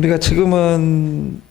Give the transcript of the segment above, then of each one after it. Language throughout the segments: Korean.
우리가 지금은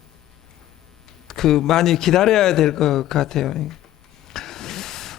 그 많이 기다려야 될 것 같아요.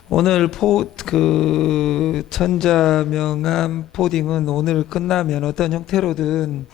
오늘 포그 전자명함 포딩은 오늘 끝나면 어떤 형태로든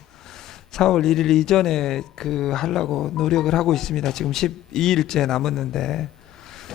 4월 1일 이전에 그 하려고 노력을 하고 있습니다. 지금 12일째 남았는데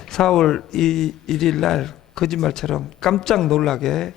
4월 2, 1일 날 거짓말처럼 깜짝 놀라게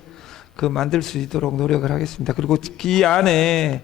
그 만들 수 있도록 노력을 하겠습니다. 그리고 이 안에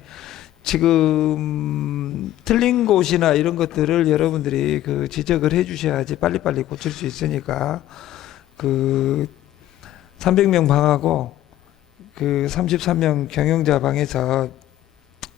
지금 틀린 곳이나 이런 것들을 여러분들이 그 지적을 해 주셔야지 빨리빨리 고칠 수 있으니까 그 300명 방하고 그 33명 경영자 방에서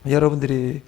여러분들이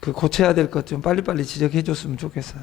그 고쳐야 될 것 좀 빨리빨리 지적해 줬으면 좋겠어요.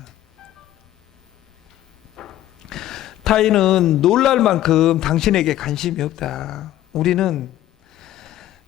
타인은 놀랄 만큼 당신에게 관심이 없다. 우리는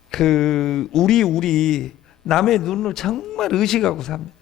그 우리 우리 남의 눈을 정말 의식하고 삽니다.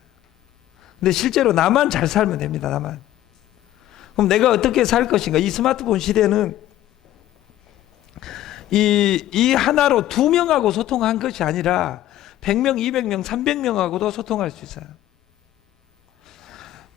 근데 실제로 나만 잘 살면 됩니다. 나만. 그럼 내가 어떻게 살 것인가? 이 스마트폰 시대는 이, 이 하나로 두 명하고 소통한 것이 아니라 100명, 200명, 300명하고도 소통할 수 있어요.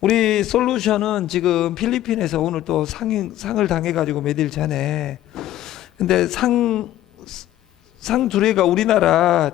우리 솔루션은 지금 필리핀에서 오늘 또 상, 상을 당해가지고 몇일 전에 근데 상, 상 두레가 우리나라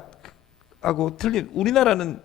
하고 틀린, 우리나라는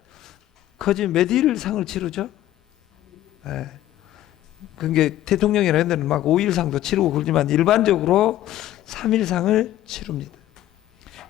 거짓 몇일 상을 치르죠? 예. 그게 대통령이라 했는데 막 5일상도 치르고 그러지만 일반적으로 3일상을 치릅니다.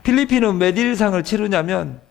필리핀은 몇일상을 치르냐면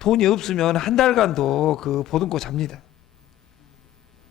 돈이 없으면 한 달간도 그 보듬고 잡니다.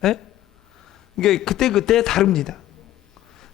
예? 이게 그때 그때 다릅니다.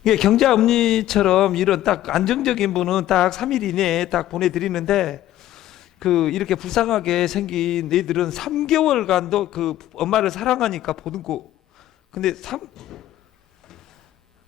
이게 경자 엄니처럼 이런 딱 안정적인 분은 딱 3일 이내에 딱 보내드리는데 그 이렇게 불쌍하게 생긴 애들은 3개월간도 그 엄마를 사랑하니까 보듬고 근데 3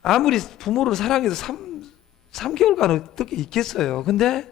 아무리 부모를 사랑해서 3 3개월간 어떻게 있겠어요. 근데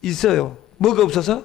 있어요. 뭐가 없어서?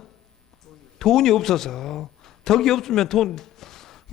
돈이 없어서. 덕이 없으면 돈.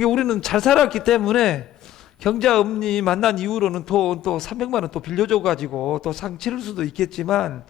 우리는 잘 살았기 때문에 경자 엄니 만난 이후로는 돈 또 300만 원 또 빌려줘 가지고 또 상 치를 수도 있겠지만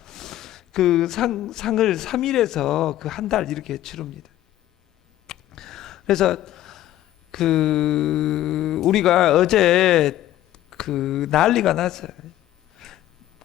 그 상 상을 3일에서 그 한 달 이렇게 치릅니다. 그래서 그 우리가 어제 그 난리가 났어요.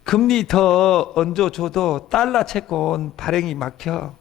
금리 더 얹어줘도 달러 채권 발행이 막혀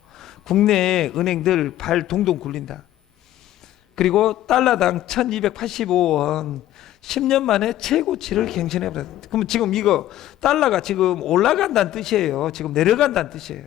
국내 은행들 발 동동 굴린다. 그리고 달러당 1285원 10년 만에 최고치를 갱신해 버렸다. 그럼 지금 이거 달러가 지금 올라간다는 뜻이에요. 지금 내려간다는 뜻이에요.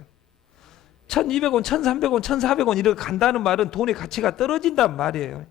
1200원, 1300원, 1400원 이렇게 간다는 말은 돈의 가치가 떨어진단 말이에요.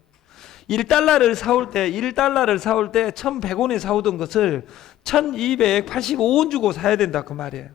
1달러를 사올 때, 1달러를 사올 때 1100원에 사오던 것을 1285원 주고 사야 된다 그 말이에요.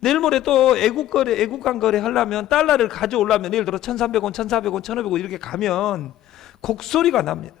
내일 모레 또 애국 거래, 애국 간 거래 하려면 달러를 가져오려면 예를 들어 1300원, 1400원, 1500원 이렇게 가면 곡소리가 납니다.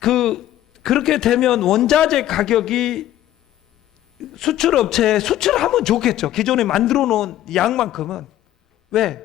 그 그렇게 되면 원자재 가격이 수출 업체에 수출하면 좋겠죠. 기존에 만들어 놓은 양만큼은 왜?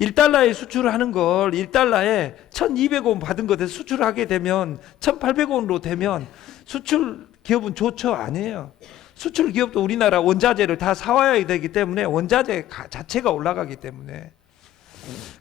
1달러에 수출을 하는 걸 1달러에 1,200원 받은 것에 수출을 하게 되면 1,800원으로 되면 수출 기업은 좋죠? 아니에요. 수출 기업도 우리나라 원자재를 다 사와야 되기 때문에 원자재 가- 자체가 올라가기 때문에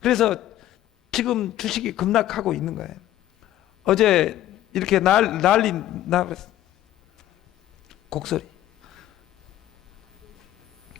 그래서 지금 주식이 급락하고 있는 거예요. 어제 이렇게 날, 난리 나 곡소리.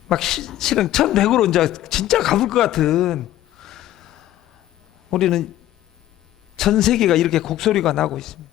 막 시, 실은 1100으로 이제 진짜 가볼 것 같은 우리는 전 세계가 이렇게 곡소리가 나고 있습니다.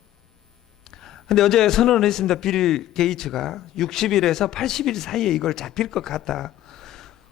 근데 어제 선언을 했습니다. 빌 게이츠가 60일에서 80일 사이에 이걸 잡힐 것 같다.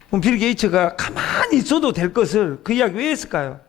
그럼 빌 게이츠가 가만히 있어도 될 것을 그 이야기 왜 했을까요?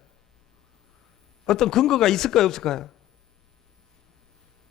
어떤 근거가 있을까요? 없을까요?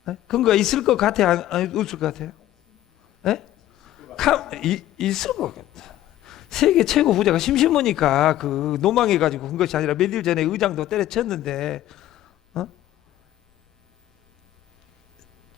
네? 근거가 있을 것 같아요? 없을 것 같아요? 이, 있을 것 같아. 세계 최고 부자가 심심하니까 그 노망해가지고 한 것이 아니라 몇 일 전에 의장도 때려쳤는데, 어?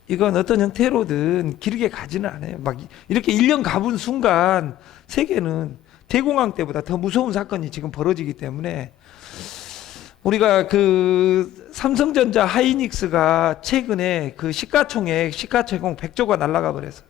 이건 어떤 형태로든 길게 가지는 않아요. 막 이렇게 1년 가본 순간 세계는 대공황 때보다 더 무서운 사건이 지금 벌어지기 때문에 우리가 그 삼성전자 하이닉스가 최근에 그 시가총액 시가총액 100조가 날라가 버려서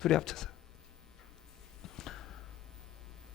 둘이 합쳐서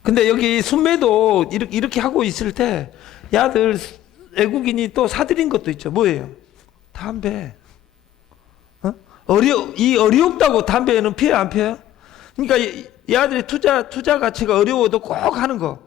근데 여기 순매도 이렇게, 이렇게 하고 있을 때 야들 외국인이 또 사들인 것도 있죠. 뭐예요? 담배. 어? 어려 이 어렵다고 담배는 피해 안 피해요? 그러니까 이, 이 아들이 투자 투자 가치가 어려워도 꼭 하는 거.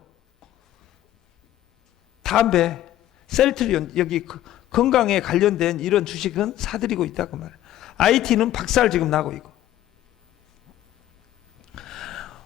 담배, 셀트리온 여기 그- 건강에 관련된 이런 주식은 사들이고 있다고 말해요. IT는 박살 지금 나고 있고.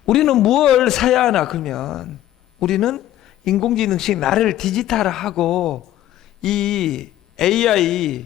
우리는 무엇을 사야 하나 그러면 우리는 인공지능식 나를 디지털화하고 이 AI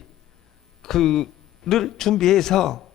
그를 준비해서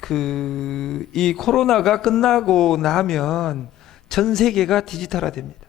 그 이 코로나가 끝나고 나면 전 세계가 디지털화됩니다.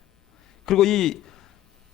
그리고 이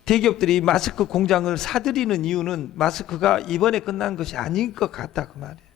대기업들이 마스크 공장을 사들이는 이유는 마스크가 이번에 끝난 것이 아닌 것 같다 그 말이에요.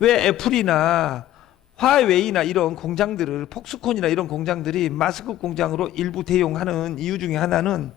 왜 애플이나 화웨이나 이런 공장들을 폭스콘이나 이런 공장들이 마스크 공장으로 일부 대용하는 이유 중에 하나는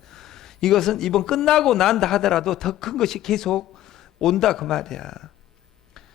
이것은 이번 끝나고 난다 하더라도 더 큰 것이 계속 온다 그 말이야.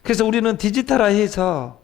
그래서 우리는 디지털화해서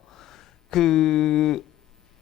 그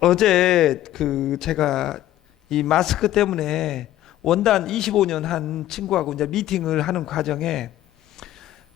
어제 그 제가 이 마스크 때문에 원단 25년 한 친구하고 이제 미팅을 하는 과정에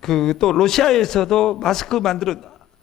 그 또 러시아에서도 마스크 만들어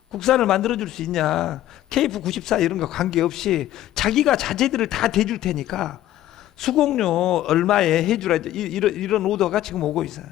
국산을 만들어 줄 수 있냐 KF94 이런 거 관계없이 자기가 자재들을 다 대줄 테니까 수공료 얼마에 해주라 이- 이런 이런 오더가 지금 오고 있어요.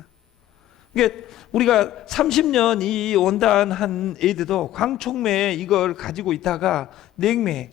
이게 우리가 30년 이 원단 한 애들도 광촉매 이걸 가지고 있다가 냉매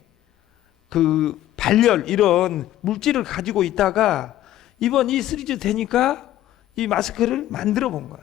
그 발열 이런 물질을 가지고 있다가 이번 이 시리즈 되니까 이 마스크를 만들어 본 거야.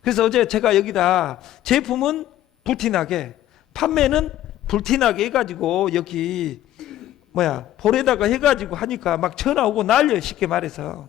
그래서 어제 제가 여기다 제품은 불티나게 판매는 불티나게 해가지고 여기 뭐야 볼에다가 해가지고 하니까 막 전화 오고 난려 쉽게 말해서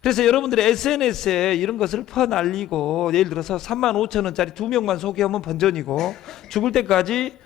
그래서 여러분들이 SNS에 이런 것을 퍼날리고 예를 들어서 3만 5천 원짜리 두 명만 소개하면 번전이고 죽을 때까지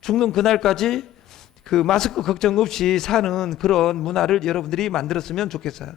죽는 그날까지 그 마스크 걱정 없이 사는 그런 문화를 여러분들이 만들었으면 좋겠어요.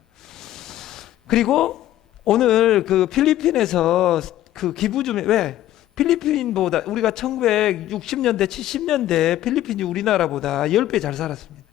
그리고 오늘 그 필리핀에서 그 기부 좀 왜? 필리핀보다 우리가 1960년대, 70년대 필리핀이 우리나라보다 10배 잘 살았습니다.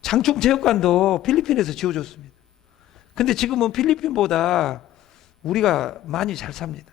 장충 체육관도 필리핀에서 지어줬습니다. 근데 지금은 필리핀보다 우리가 많이 잘 삽니다.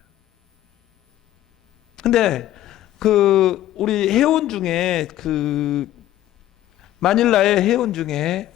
근데 그 우리 회원 중에 그 마닐라의 회원 중에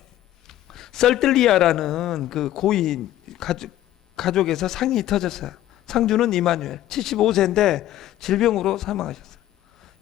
썰뜰리아라는 그 고인 가족, 가족에서 상이 터졌어요. 상주는 이마누엘 75세인데 질병으로 사망하셨어요.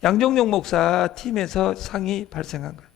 양정용 목사 팀에서 상이 발생한 거예요.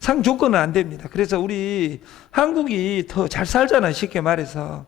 상 조건은 안 됩니다. 그래서 우리 한국이 더 잘 살잖아요. 쉽게 말해서.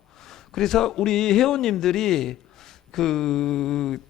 그래서 우리 회원님들이 그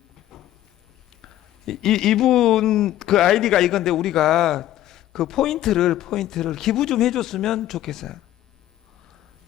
이, 이분 그 아이디가 이건데 우리가 그 포인트를 포인트를 기부 좀 해줬으면 좋겠어요.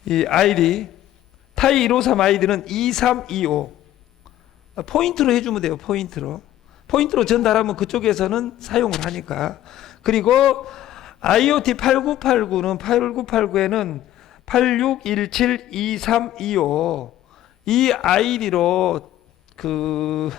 이 아이디 타이 153 아이디는 2325 포인트로 해주면 돼요. 포인트로 포인트로 전달하면 그쪽에서는 사용을 하니까 그리고 IoT 8989는 8989에는 86172325 이 아이디로 그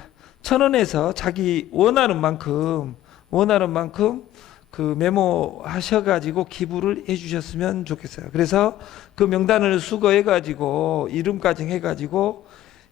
천원에서 자기 원하는 만큼 원하는 만큼 그 메모하셔가지고 기부를 해주셨으면 좋겠어요. 그래서 그 명단을 수거해가지고 이름까지 해가지고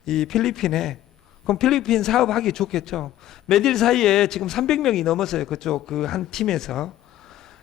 이 필리핀에 그럼 필리핀 사업하기 좋겠죠. 매일 사이에 지금 300명이 넘었어요. 그쪽 그 한 팀에서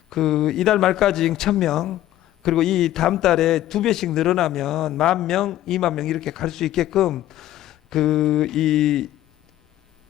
그 이달 말까지 1000명 그리고 이 다음 달에 두 배씩 늘어나면 만 명, 2만 명 이렇게 갈 수 있게끔 그이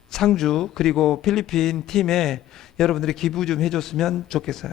상주 그리고 필리핀 팀에 여러분들이 기부 좀 해줬으면 좋겠어요.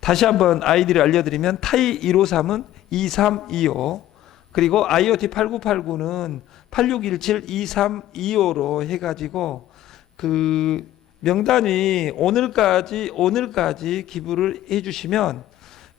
다시 한번 아이디를 알려드리면 타이 153은 2325 그리고 IoT 8989는 8617 2325로 해가지고 그 명단이 오늘까지 오늘까지 기부를 해주시면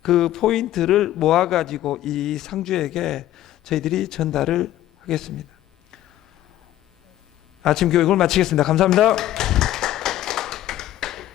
그 포인트를 모아가지고 이 상주에게 저희들이 전달을 하겠습니다. 아침 교육을 마치겠습니다. 감사합니다.